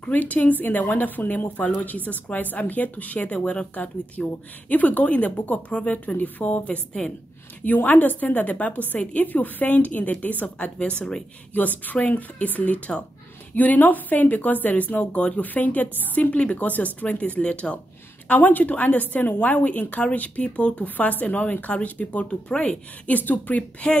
Greetings in the wonderful name of our Lord Jesus Christ. I'm here to share the word of God with you. If we go in the book of Proverbs 24, verse 10, you understand that the Bible said, If you faint in the days of adversary, your strength is little. You did not faint because there is no God. You fainted simply because your strength is little. I want you to understand why we encourage people to fast and why we encourage people to pray is to prepare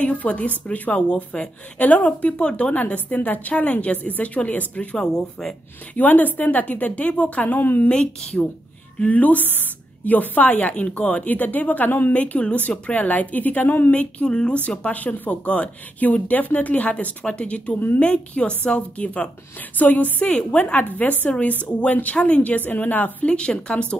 you for this spiritual warfare. A lot of people don't understand that challenges is actually a spiritual warfare. You understand that if the devil cannot make you lose your fire in God. If the devil cannot make you lose your prayer life, if he cannot make you lose your passion for God, he will definitely have a strategy to make yourself give up. So you see, when adversaries, when challenges and when affliction comes to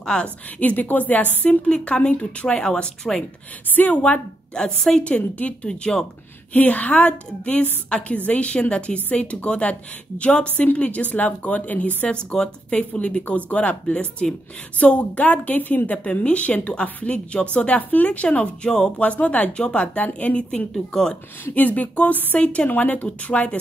us, is because they are simply coming to try our strength. See what uh, Satan did to Job he had this accusation that he said to God that Job simply just loved God and he serves God faithfully because God had blessed him. So God gave him the permission to afflict Job. So the affliction of Job was not that Job had done anything to God. It's because Satan wanted to try the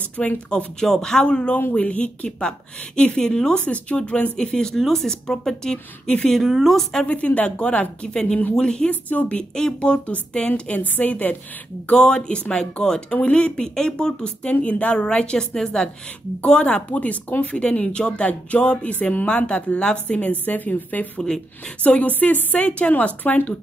strength of Job. How long will he keep up? If he loses his children, if he loses his property, if he loses everything that God have given him, will he still be able to stand and say that God is my God? God? And will he be able to stand in that righteousness that God has put his confidence in Job, that Job is a man that loves him and serves him faithfully? So you see, Satan was trying to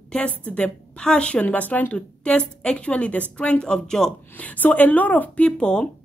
test the passion, he was trying to test actually the strength of Job. So a lot of people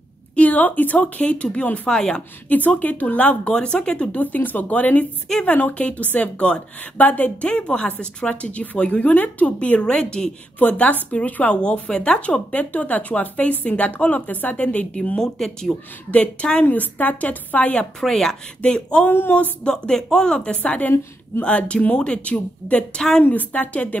it's okay to be on fire. It's okay to love God. It's okay to do things for God. And it's even okay to serve God. But the devil has a strategy for you. You need to be ready for that spiritual warfare. That your battle that you are facing, that all of a sudden they demoted you. The time you started fire prayer, they almost, they all of a sudden uh, demoted you the time you started the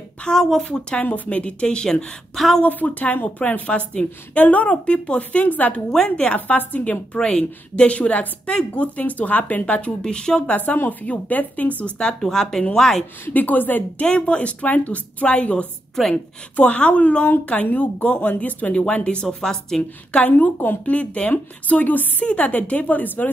powerful time of meditation powerful time of prayer and fasting. A lot of people think that when they are fasting and praying they should expect good things to happen but you'll be shocked that some of you bad things will start to happen. Why? Because the devil is trying to try your strength. For how long can you go on these 21 days of fasting? Can you complete them? So you see that the devil is very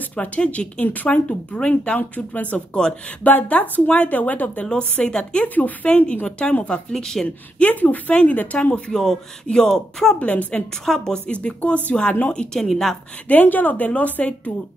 strategic in trying to bring down children of God. But that's why the word of the Lord say that if you faint in your time of affliction, if you faint in the time of your, your problems and troubles, is because you had not eaten enough. The angel of the Lord said to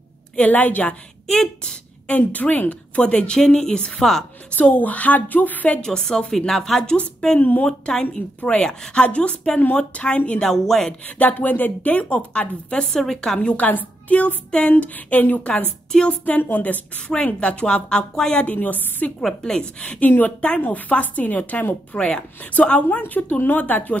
Elijah, eat and drink for the journey is far. So had you fed yourself enough? Had you spent more time in prayer? Had you spent more time in the word that when the day of adversary come, you can still stand and you can still stand on the strength that you have acquired in your secret place, in your time of fasting, in your time of prayer. So I want you to know that your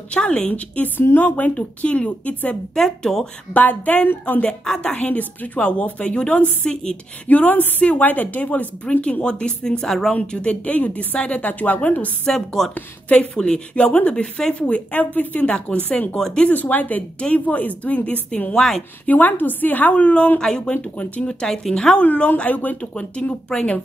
challenge is not going to kill you. It's a battle, but then on the other hand is spiritual warfare. You don't see it. You don't see why the devil is bringing all these things around you. The day you decided that you are going to serve God faithfully, you are going to be faithful with everything that concerns God. This is why the devil is doing this thing. Why? He wants to see how long are you going to continue tithing? How long are you going to continue praying and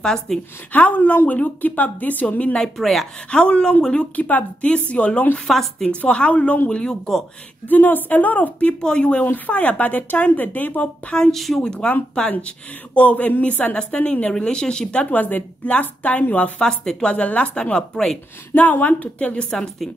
fasting? How long will you keep up this your midnight prayer? How long will you keep up this your long fastings? For how long will you go? You know, a lot of people, you were on fire. By the time the devil punched you with one punch of a misunderstanding in a relationship, that was the last time you have fasted. It was the last time you have prayed. Now I want to tell you something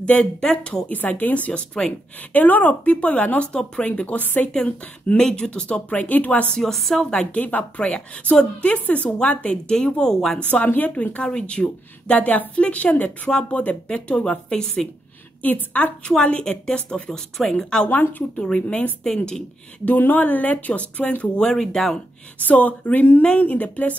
the battle is against your strength. A lot of people, you are not stop praying because Satan made you to stop praying. It was yourself that gave up prayer. So this is what the devil wants. So I'm here to encourage you that the affliction, the trouble, the battle you are facing, it's actually a test of your strength. I want you to remain standing. Do not let your strength wear it down. So remain in the place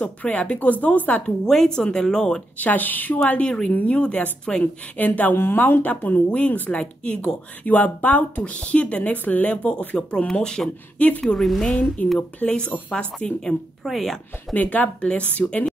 of prayer because those that wait on the Lord shall surely renew their strength and they'll mount up on wings like eagle. You are about to hit the next level of your promotion if you remain in your place of fasting and prayer. May God bless you. And